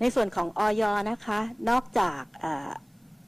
ในส่วนของออยนะคะ นอกจาก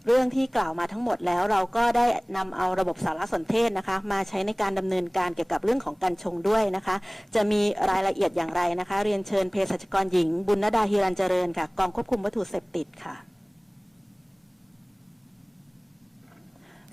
เรื่องที่กล่าวมาทั้งหมดแล้ว เราก็ได้นำเอาระบบสารสนเทศนะคะ มาใช้ในการดำเนินการเกี่ยวกับเรื่องของการชงด้วยนะคะ จะมีรายละเอียดอย่างไรนะคะ เรียนเชิญเภสัชกรหญิง บุญนดาฮิรันเจริญค่ะ กองควบคุมวัตถุเสพติดค่ะ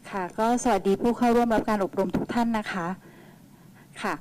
ค่ะ ก็สวัสดีผู้เข้าร่วมรับการอบรมทุกท่านนะคะ ค่ะ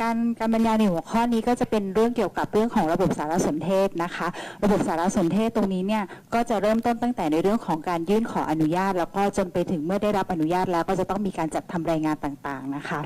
การการบรรยายในหัวข้อนี้ก็จะเป็นเรื่องเกี่ยวกับเรื่องของระบบสารสนเทศนะคะ ระบบสารสนเทศตรงนี้เนี่ยก็จะเริ่มต้นตั้งแต่ในเรื่องของการยื่นขออนุญาต แล้วก็จนไปถึงเมื่อได้รับอนุญาตแล้วก็จะต้องมีการจัดทำรายงานต่างๆนะคะ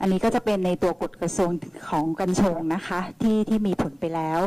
อันนี้ก็จะเป็นในตัวกฎกระทรวงของกัญชงนะคะที่ที่มีผลไปแล้ว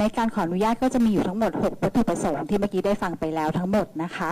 ในการขออนุญาตก็จะมีอยู่ทั้งหมด 6 วัตถุประสงค์ที่เมื่อกี้ได้ฟังไปแล้วทั้งหมดนะคะ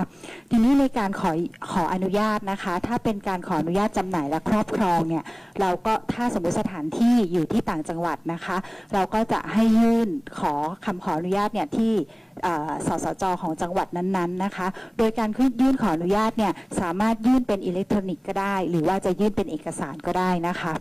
ทีนี้ในการขอขออนุญาตนะคะ ถ้าเป็นการขออนุญาตจำหน่ายและครอบครองเนี่ยเราก็ถ้าสมมติสถานที่อยู่ที่ต่างจังหวัดนะคะ เราก็จะให้ยื่นขอคำขออนุญาตเนี่ยที่ สสจของจังหวัดนั้นๆนะคะ โดยการขึ้นยื่นขออนุญาตเนี่ยสามารถยื่นเป็นอิเล็กทรอนิกส์ก็ได้ หรือว่าจะยื่นเป็นเอกสารก็ได้นะคะ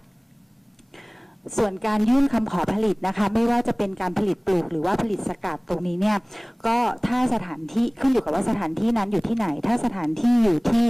ส่วนการยื่นคำขอผลิตนะคะ ไม่ว่าจะเป็นการผลิตปลูกหรือว่าผลิตสกัดตรงนี้เนี่ยก็ถ้าสถานที่ขึ้นอยู่กับว่าสถานที่นั้นอยู่ที่ไหน ถ้าสถานที่อยู่ที่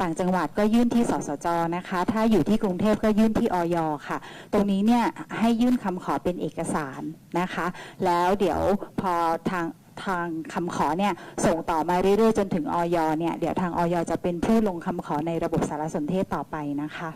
ต่างจังหวัดก็ยื่นที่สสจนะคะ ถ้าอยู่ที่กรุงเทพก็ยื่นที่ออยค่ะ ตรงนี้เนี่ยให้ยื่นคำขอเป็นเอกสารนะคะ แล้วเดี๋ยวพอทาง ทางคำขอเนี่ยส่งต่อมาเรื่อยๆ จนถึงออยเนี่ยเดี๋ยวทางออยจะเป็นผู้ลงคำขอในระบบสารสนเทศต่อไปนะคะ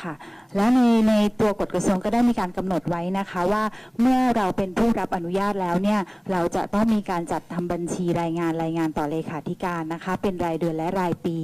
ค่ะแล้วในในตัวกฎกระทรวงก็ได้มีการกำหนดไว้นะคะว่าเมื่อเราเป็นผู้รับอนุญาตแล้วเนี่ยเราจะต้องมีการจัดทำบัญชีรายงานรายงานต่อเลขาธิการนะคะ เป็นรายเดือนและรายปี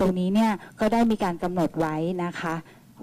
ตรงนี้เนี่ยก็ได้มีการกำหนดไว้นะคะ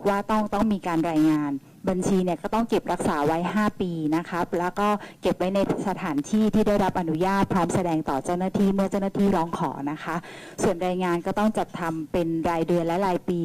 ว่าต้องต้องมีการรายงาน บัญชีเนี่ยก็ต้องเก็บรักษาไว้ 5 ปีนะคะแล้วก็เก็บไว้ในสถานที่ที่ได้รับอนุญาตพร้อมแสดงต่อเจ้าหน้าที่เมื่อเจ้าหน้าที่ร้องขอนะคะ ส่วนรายงานก็ต้องจัดทำเป็นรายเดือนและรายปี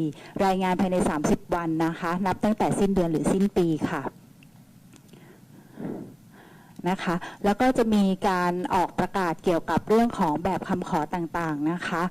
รายงานภายใน 30 วันนะคะ นับตั้งแต่สิ้นเดือนหรือสิ้นปีค่ะนะคะแล้วก็จะมีการออกประกาศเกี่ยวกับเรื่องของแบบคำขอต่างๆนะคะ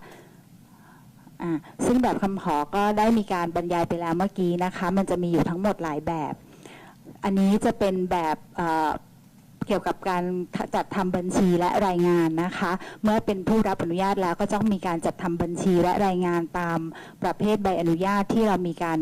อ่าซึ่งแบบคำขอก็ได้มีการบรรยายไปแล้วเมื่อกี้นะคะ มันจะมีอยู่ทั้งหมดหลายแบบ อันนี้จะเป็นแบบเอ่อเกี่ยวกับการจัดทำบัญชีและรายงานนะคะ เมื่อเป็นผู้รับอนุญาตแล้วก็ต้องมีการจัดทำบัญชีและรายงานตามประเภทใบอนุญาตที่เรามีการ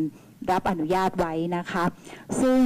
รับอนุญาตไว้นะคะ ซึ่ง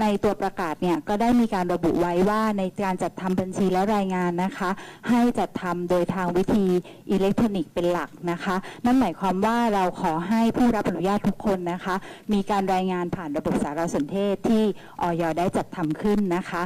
ในตัวประกาศเนี่ยก็ได้มีการระบุไว้ว่าในการจัดทำบัญชีและรายงานนะคะ ให้จัดทำโดยทางวิธีอิเล็กทรอนิกส์เป็นหลักนะคะ นั่นหมายความว่าเราขอให้ผู้รับอนุญาตทุกคนนะคะ มีการรายงานผ่านระบบสารสนเทศที่ออยได้จัดทำขึ้นนะคะ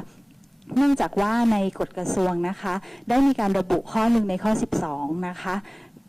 เนื่องจากว่าในกฎกระทรวงนะคะ ได้มีการระบุข้อหนึ่งในข้อ 12 นะคะ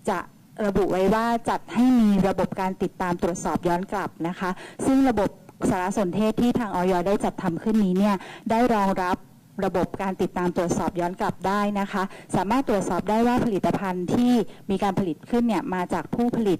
จะระบุไว้ว่าจัดให้มีระบบการติดตามตรวจสอบย้อนกลับนะคะ ซึ่งระบบ สารสนเทศที่ทางออยได้จัดทำขึ้นนี้เนี่ยได้รองรับระบบการติดตามตรวจสอบย้อนกลับได้นะคะ สามารถตรวจสอบได้ว่าผลิตภัณฑ์ที่มีการผลิตขึ้นเนี่ยมาจากผู้ผลิต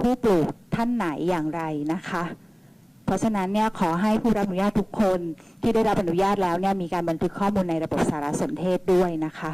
ผู้ปลูกท่านไหนอย่างไรนะคะ เพราะฉะนั้นเนี่ยขอให้ผู้รับอนุญาตทุกคนที่ได้รับอนุญาตแล้วเนี่ยมีการบันทึกข้อมูลในระบบสารสนเทศด้วยนะคะ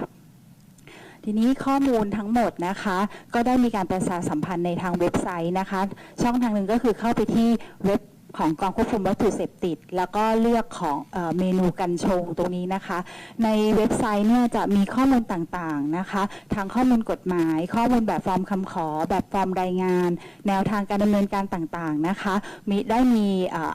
ทีนี้ข้อมูลทั้งหมดนะคะ ก็ได้มีการประชาสัมพันธ์ในทางเว็บไซต์นะคะ ช่องทางหนึ่งก็คือเข้าไปที่เว็บ ของกองควบคุมวัตถุเสพติด แล้วก็เลือกของเออเมนูกัญชงตรงนี้นะคะ ในเว็บไซต์เนี่ยจะมีข้อมูลต่างๆนะคะ ทางข้อมูลกฎหมาย ข้อมูลแบบฟอร์มคำขอ แบบฟอร์มรายงาน แนวทางการดำเนินการต่างๆนะคะ มีได้มี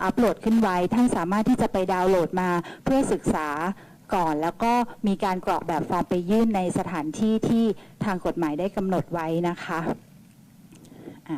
อัปโหลดขึ้นไว้ ท่านสามารถที่จะไปดาวน์โหลดมาเพื่อศึกษาก่อนแล้วก็มีการกรอกแบบฟอร์มไปยื่นในสถานที่ที่ทางกฎหมายได้กำหนดไว้นะคะอะ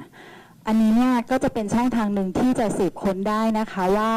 อันนี้เนี่ยก็จะเป็นช่องทางหนึ่งที่จะสืบค้นได้นะคะว่า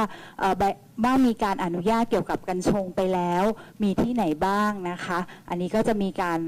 บว่ามีการอนุญาตเกี่ยวกับกัญชงไปแล้ว มีที่ไหนบ้างนะคะ อันนี้ก็จะมีการ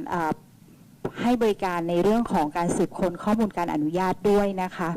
ให้บริการในเรื่องของการสืบค้นข้อมูลการอนุญาตด้วยนะคะ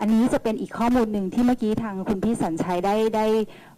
อันนี้จะเป็นอีกข้อมูลหนึ่งที่เมื่อกี้ทางคุณพี่สัญชัยได้ได้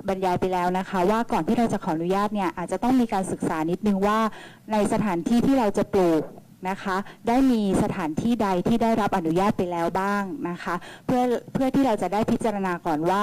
บรรยายไปแล้วนะคะ ว่าก่อนที่เราจะขออนุญาตเนี่ยอาจจะต้องมีการศึกษานิดนึงว่าในสถานที่ที่เราจะปลูก นะคะ ได้มีสถานที่ใดที่ได้รับอนุญาตไปแล้วบ้างนะคะ เพื่อเพื่อที่เราจะได้พิจารณาก่อนว่า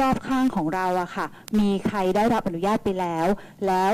รอบๆข้างของเราอะค่ะ มีใครได้รับอนุญาตไปแล้ว แล้ว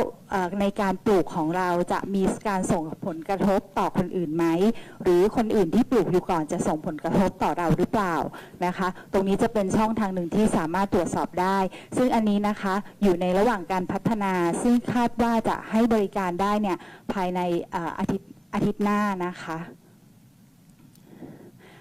ในการปลูกของเราจะมีการส่งผลกระทบต่อคนอื่นไหม หรือคนอื่นที่ปลูกอยู่ก่อนจะส่งผลกระทบต่อเราหรือเปล่านะคะ ตรงนี้จะเป็นช่องทางหนึ่งที่สามารถตรวจสอบได้ ซึ่งอันนี้นะคะอยู่ในระหว่างการพัฒนา ซึ่งคาดว่าจะให้บริการได้เนี่ยภายในอาทิตย์ อาทิตย์หน้านะคะ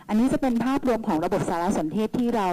อันนี้จะเป็นภาพรวมของระบบสารสนเทศที่เรา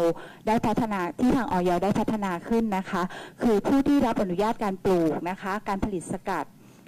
ได้พัฒนาที่ทางออยได้พัฒนาขึ้นนะคะ คือผู้ที่รับอนุญาตการปลูกนะคะ การผลิตสกัด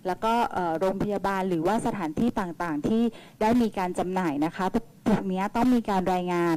แล้วก็โรงพยาบาลหรือว่าสถานที่ต่างๆ ที่ได้มีการจำหน่ายนะคะพวกเนี้ยต้องมีการรายงาน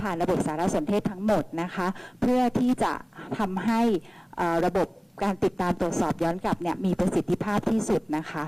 ผ่านระบบสารสนเทศทั้งหมดนะคะ เพื่อที่จะทำให้ระบบการติดตามตรวจสอบย้อนกลับเนี่ยมีประสิทธิภาพที่สุดนะคะ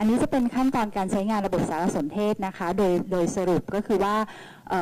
อันนี้จะเป็นขั้นตอนการใช้งานระบบสารสนเทศนะคะ โดยโดยสรุปก็คือว่า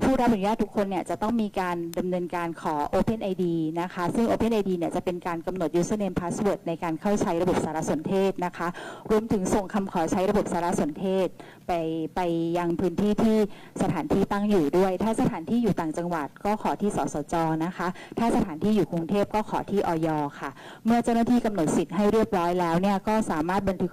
ผู้รับอนุญาตทุกคนเนี่ยจะต้องมีการดำเนินการขอ OpenID นะคะ ซึ่ง OpenID เนี่ยจะเป็นการกำหนด username password ในการเข้าใช้ระบบสารสนเทศนะคะ รวมถึงส่งคำขอใช้ระบบสารสนเทศ ไปไปยังพื้นที่ที่สถานที่ตั้งอยู่ด้วย ถ้าสถานที่อยู่ต่างจังหวัดก็ขอที่สสจนะคะ ถ้าสถานที่อยู่กรุงเทพก็ขอที่ออยค่ะ เมื่อเจ้าหน้าที่กำหนดสิทธิ์ให้เรียบร้อยแล้วเนี่ยก็สามารถบันทึก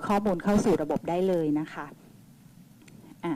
ข้อมูลเข้าสู่ระบบได้เลยนะคะอะ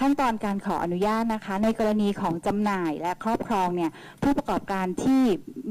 ขั้นตอนการขออนุญาตนะคะ ในกรณีของจำหน่ายและครอบครองเนี่ยผู้ประกอบการที่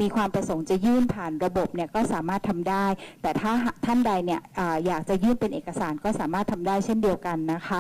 มีความประสงค์จะยื่นผ่านระบบเนี่ยก็สามารถทำได้ แต่ถ้าท่านใดเนี่ยออยากจะยื่นเป็นเอกสารก็สามารถทำได้เช่นเดียวกันนะคะ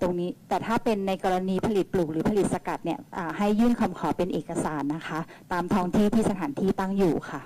ตรงนี้แต่ถ้าเป็นในกรณีผลิตปลูกหรือผลิตสกัดเนี่ยให้ยื่นคำขอเป็นเอกสารนะคะ ตามท้องที่ที่สถานที่ตั้งอยู่ค่ะ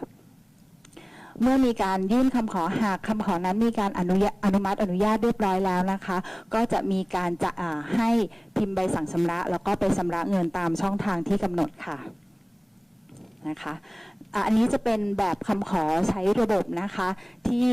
เมื่อมีการยื่นคำขอหากคำขอนั้นมีการอนุญาอนุมัติอนุญาตเรียบร้อยแล้วนะคะ ก็จะมีการจะให้พิมพ์ใบสั่งชำระ แล้วก็ไปชำระเงินตามช่องทางที่กำหนดค่ะนะคะอันนี้จะเป็นแบบคำขอใช้ระบบนะคะ ที่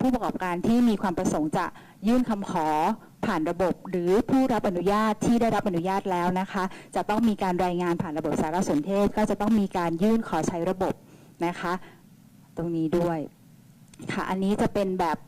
ผู้ประกอบการที่มีความประสงค์จะยื่นคำขอผ่านระบบ หรือผู้รับอนุญาตที่ได้รับอนุญาตแล้วนะคะ จะต้องมีการรายงานผ่านระบบสารสนเทศ ก็จะต้องมีการยื่นขอใช้ระบบนะคะ ตรงนี้ด้วย ค่ะ อันนี้จะเป็นแบบ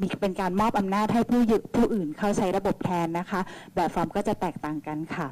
มีเป็นการมอบอำนาจให้ผู้ยึผู้อื่นเข้าใช้ระบบแทนนะคะ แบบฟอร์มก็จะแตกต่างกันค่ะ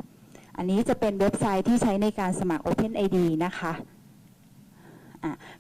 อันนี้จะเป็นเว็บไซต์ที่ใช้ในการสมัคร OpenID นะคะ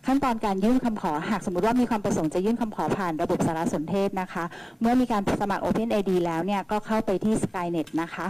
ขั้นตอนการยื่นคำขอหากสมมติว่ามีความประสงค์จะยื่นคำขอผ่านระบบสารสนเทศนะคะ เมื่อมีการสมัคร OpenID แล้วเนี่ยก็เข้าไปที่ Skynet นะคะ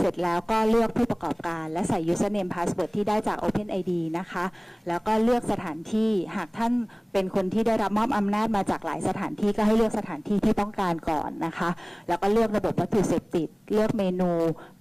เสร็จแล้วก็เลือกผู้ประกอบการ และใส่ username password ที่ได้จาก OpenID นะคะ แล้วก็เลือกสถานที่หากท่านเป็นคนที่ได้รับมอบอำนาจมาจากหลายสถานที่ก็ให้เลือกสถานที่ที่ต้องการก่อนนะคะ แล้วก็เลือกระบบวัตถุเสพติด เลือกเมนู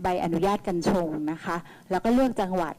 ใบอนุญาตกัญชงนะคะ แล้วก็เลือกจังหวัด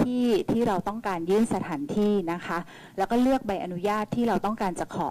ที่ที่เราต้องการยื่นสถานที่นะคะ แล้วก็เลือกใบอนุญาตที่เราต้องการจะขอ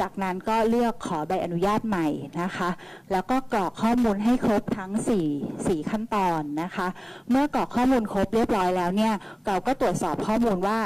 จากนั้นก็เลือกขอใบอนุญาตใหม่นะคะ แล้วก็กรอกข้อมูลให้ครบทั้ง 4 4 ขั้นตอนนะคะ เมื่อกรอกข้อมูลครบเรียบร้อยแล้วเนี่ยเราก็ตรวจสอบข้อมูลว่า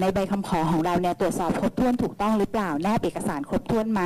ในใบคำขอของเราเนี่ยตรวจสอบครบถ้วนถูกต้องหรือเปล่าแนบเอกสารครบถ้วนไหม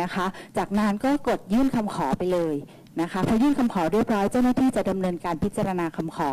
นะคะ จากนั้นก็กดยื่นคำขอไปเลยนะคะพอยื่นคำขอเรียบร้อยเจ้าหน้าที่จะดำเนินการพิจารณาคำขอ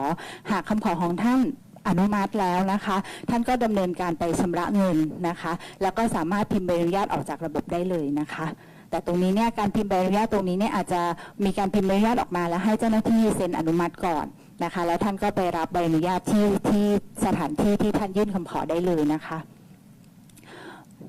หากคำขอของท่าน อนุมัติแล้วนะคะ ท่านก็ดำเนินการไปชำระเงินนะคะ แล้วก็สามารถพิมพ์ใบอนุญาตออกจากระบบได้เลยนะคะ แต่ตรงนี้เนี่ยการพิมพ์ใบอนุญาตตรงนี้เนี่ยอาจจะมีการพิมพ์ใบอนุญาตออกมาแล้วให้เจ้าหน้าที่เซ็นอนุมัติก่อนนะคะ แล้วท่านก็ไปรับใบอนุญาตที่ที่สถานที่ที่ท่านยื่นคำขอได้เลยนะคะ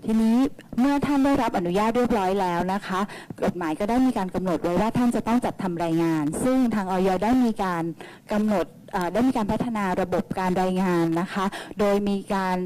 ทีนี้เมื่อท่านได้รับอนุญาตเรียบร้อยแล้วนะคะ กฎหมายก็ได้มีการกำหนดไว้ว่าท่านจะต้องจัดทำรายงาน ซึ่งทางออยได้มีการกำหนดได้มีการพัฒนาระบบการรายงานนะคะ โดยมีการ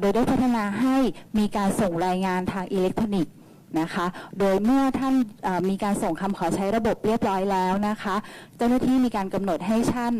โดยได้พัฒนาให้มีการส่งรายงานทางอิเล็กทรอนิกส์นะคะ โดยเมื่อท่านมีการส่งคำขอใช้ระบบเรียบร้อยแล้วนะคะ เจ้าหน้าที่มีการกำหนดให้ท่าน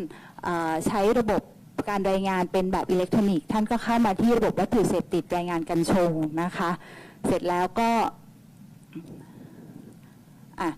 ใช้ระบบ การรายงานเป็นแบบอิเล็กทรอนิกส์ท่านก็เข้ามาที่ระบบวัตถุเสพติดรายงานกัญชงนะคะ เสร็จแล้วก็อะ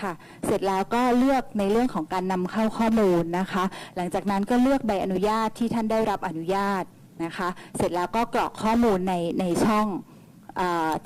ค่ะเสร็จแล้วก็เลือกในเรื่องของการนำเข้าข้อมูลนะคะ หลังจากนั้นก็เลือกใบอนุญาตที่ท่านได้รับอนุญาตนะคะ เสร็จแล้วก็กรอกข้อมูลในในช่อง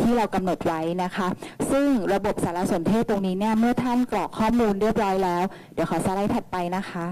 ที่เรากำหนดไว้นะคะ ซึ่งระบบสารสนเทศตรงนี้เนี่ยเมื่อท่านกรอกข้อมูลเรียบร้อยแล้ว เดี๋ยวขอสไลด์ถัดไปนะคะ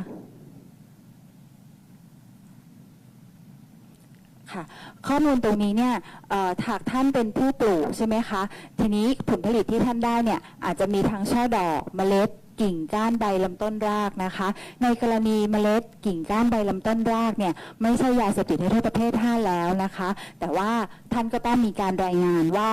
ค่ะข้อมูลตรงนี้เนี่ยเอ่อหากท่านเป็นผู้ปลูกใช่ไหมคะ ทีนี้ผลผลิตที่ท่านได้เนี่ยอาจจะมีทั้งช่อดอกเมล็ด กิ่งก้านใบลำต้นรากนะคะ ในกรณีเมล็ดกิ่งก้านใบลำต้นรากเนี่ยไม่ใช่ยาเสพติดให้โทษประเภท 5 แล้วนะคะ แต่ว่าท่านก็ต้องมีการรายงานว่า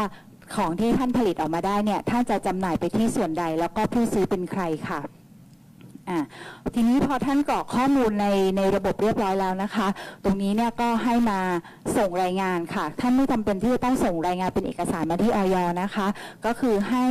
ของที่ท่านผลิตออกมาได้เนี่ยท่านจะจำหน่ายไปที่ส่วนใดแล้วก็ผู้ซื้อเป็นใครค่ะ อะทีนี้พอท่านกรอกข้อมูลในในระบบเรียบร้อยแล้วนะคะ ตรงนี้เนี่ยก็ให้มาส่งรายงานค่ะ ท่านไม่จำเป็นที่จะต้องส่งรายงานเป็นเอกสารมาที่ออยนะคะ ก็คือให้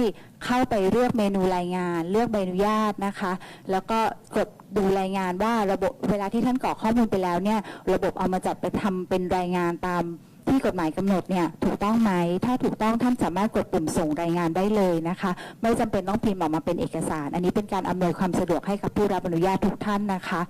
เข้าไปเลือกเมนูรายงาน เลือกใบอนุญาตนะคะ แล้วก็กดดูรายงานว่าระบบเวลาที่ท่านกรอกข้อมูลไปแล้วเนี่ยระบบเอามาจัดไปทำเป็นรายงานตาม ที่กฎหมายกำหนดเนี่ยถูกต้องไหม ถ้าถูกต้องท่านสามารถกดปุ่มส่งรายงานได้เลยนะคะ ไม่จำเป็นต้องพิมพ์ออกมาเป็นเอกสาร อันนี้เป็นการอำนวยความสะดวกให้กับผู้รับอนุญาตทุกท่านนะคะ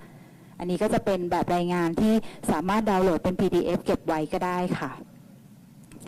อันนี้ก็จะเป็นแบบรายงานที่สามารถดาวน์โหลดเป็น PDF เก็บไว้ก็ได้ค่ะ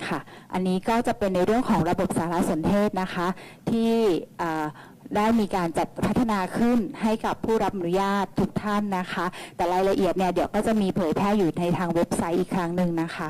ค่ะ อันนี้ก็จะเป็นในเรื่องของระบบสารสนเทศนะคะ ที่ได้มีการจัดพัฒนาขึ้นให้กับผู้รับอนุญาตทุกท่านนะคะ แต่รายละเอียดเนี่ยเดี๋ยวก็จะมีเผยแพร่อยู่ในทางเว็บไซต์อีกครั้งหนึ่งนะคะ